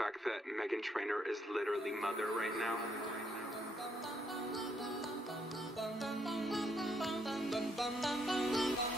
fact that Meghan Trainor is literally mother right now?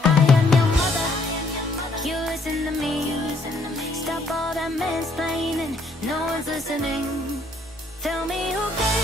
I am your mother. You listen to me. Stop all that mansplaining. No one's listening. Tell me who.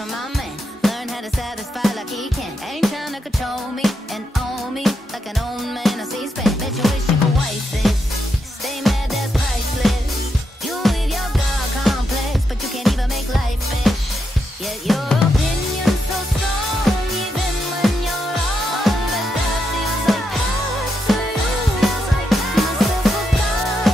from my man. Learn how to satisfy like he can. Ain't trying to control me and own me like an old man.